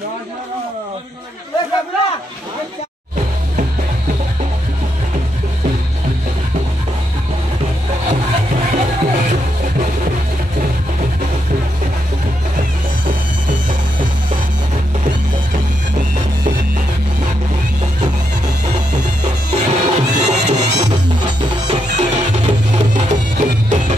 ना ना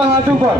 सबका हाथ ऊपर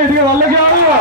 इनके वाले क्या हो गया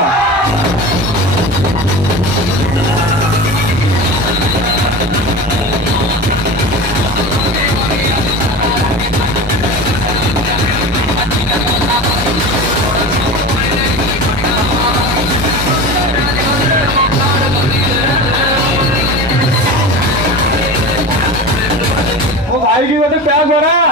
आएगी मतलब प्यास हो रहा है